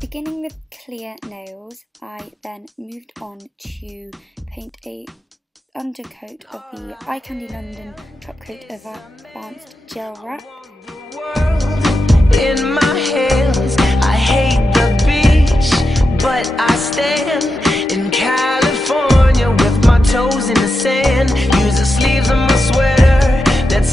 Beginning with clear nails, I then moved on to paint a undercoat of the Eye Candy London top coat Advanced Gel Wrap.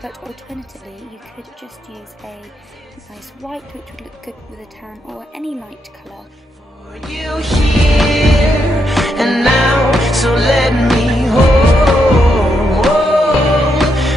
But alternatively you could just use a nice white which would look good with a tan or any light colour. You here and now, so let me hold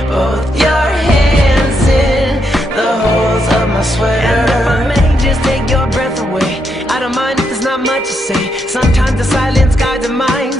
both your hands in the holes of my sweater. And if I may just take your breath away, I don't mind if there's not much to say. Sometimes the silence guides the mind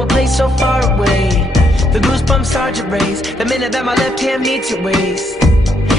a place so far away. The goosebumps start to raise The minute that my left hand meets your waist.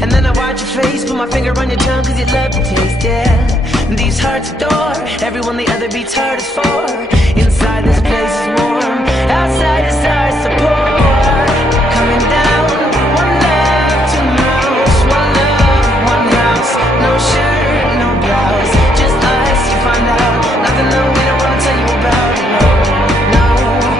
And then I watch your face. Put my finger on your tongue cause you love the taste, yeah. These hearts adore. Everyone the other beats hard as for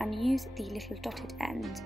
and use the little dotted end,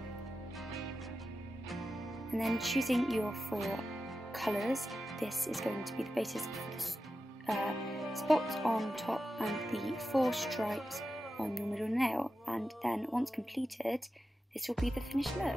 and then choosing your four colours. This is going to be the basis for the uh, spots on top and the four stripes on your middle nail and then once completed this will be the finished look.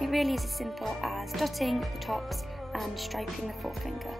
It really is as simple as dotting the tops and striping the forefinger.